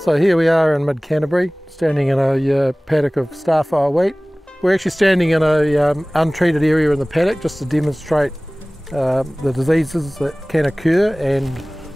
So here we are in mid Canterbury, standing in a uh, paddock of starfire wheat. We're actually standing in a um, untreated area in the paddock just to demonstrate uh, the diseases that can occur and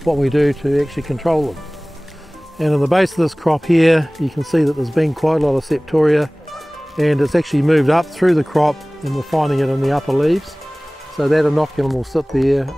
what we do to actually control them. And in the base of this crop here, you can see that there's been quite a lot of septoria and it's actually moved up through the crop and we're finding it in the upper leaves. So that inoculum will sit there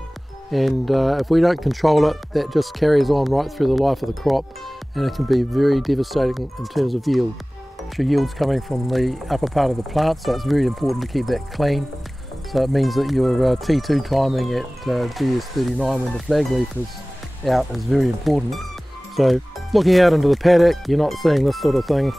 and uh, if we don't control it, that just carries on right through the life of the crop and it can be very devastating in terms of yield. Your yield's coming from the upper part of the plant, so it's very important to keep that clean. So it means that your uh, T2 timing at uh, GS39 when the flag leaf is out is very important. So looking out into the paddock, you're not seeing this sort of thing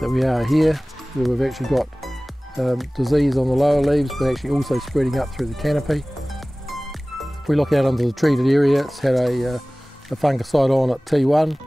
that we are here, where we've actually got um, disease on the lower leaves, but actually also spreading up through the canopy. If we look out into the treated area, it's had a, uh, a fungicide on at T1,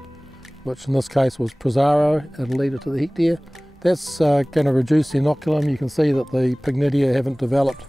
which in this case was Prosaro at a litre to the hectare. That's uh, going to reduce the inoculum. You can see that the pycnidia haven't developed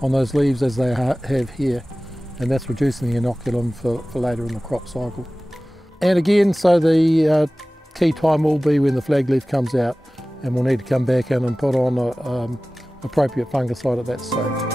on those leaves as they ha have here and that's reducing the inoculum for, for later in the crop cycle. And again, so the uh, key time will be when the flag leaf comes out and we'll need to come back in and put on a, um, appropriate fungicide at that stage.